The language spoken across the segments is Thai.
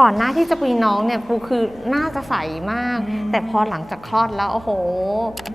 ก่อนหน้าที่จะมีน้องเนี่ยปูคือหน้าจะใสมากอืมแต่พอหลังจากคลอดแล้ว โอ้โห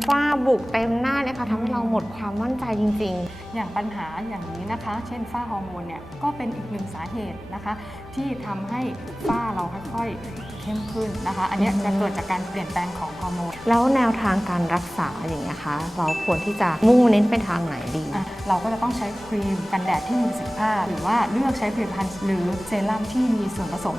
ฝ้าบุกเต็มหน้าเลยค่ะทำให้เราหมดความมั่นใจจริงอย่างปัญหาอย่างนี้นะคะ เช่นฝ้าฮอร์โมนเนี่ยก็เป็นอีกหนึ่งสาเหตุนะคะ ที่ทำให้ฝ้าเราค่อยๆ เข้มขึ้นนะคะ อันเนี้ยจะเกิดจากการเปลี่ยนแปลงของฮอร์โมนๆแล้วแนวทางการรักษาอย่างเงี้ยคะเราควรที่จะมุ่งเน้นไปทางไหนดี อะเราก็จะต้องใช้ครีมกันแดดที่มีประสิทธิภาพ หรือว่าเลือกใช้ผลิตภัณฑ์หรือเซรั่มที่มีส่วนผสม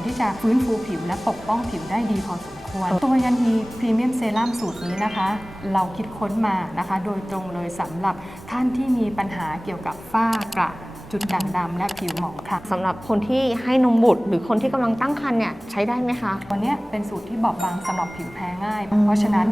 ที่จะฟื้นฟูผิวและปกป้องผิวได้ดีพอสมควร ตัวยันฮีพรีเมียมเซรั่มสูตรนี้นะคะ เราคิดค้นมานะคะ โดยตรงเลยสำหรับท่านที่มีปัญหาเกี่ยวกับฝ้ากระ จุดด่างดำและผิวหมองคล้ำสำหรับคนที่ให้นมบุตร หรือคนที่กำลังตั้งครรภ์เนี่ยใช้ได้ไหมคะวันเนี้ยเป็นสูตรที่บอบบางสำหรับผิวแพ้ง่าย อืม เพราะฉะนั้น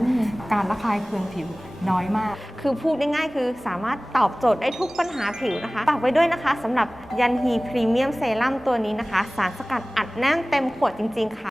การระคายเคืองผิวน้อยมาก คือพูดง่ายๆ คือสามารถตอบโจทย์ได้ทุกปัญหาผิวนะคะฝากไว้ด้วยนะคะสำหรับยันฮีพรีเมียมเซรั่มตัวนี้นะคะ สารสกัดอัดแน่นเต็มขวดจริงๆค่ะ